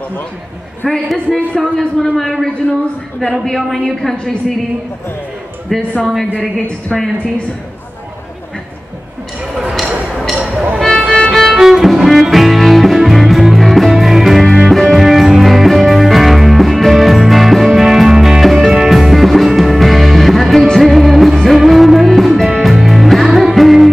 Alright, this next song is one of my originals that'll be on my new country CD. This song I dedicate to my aunties.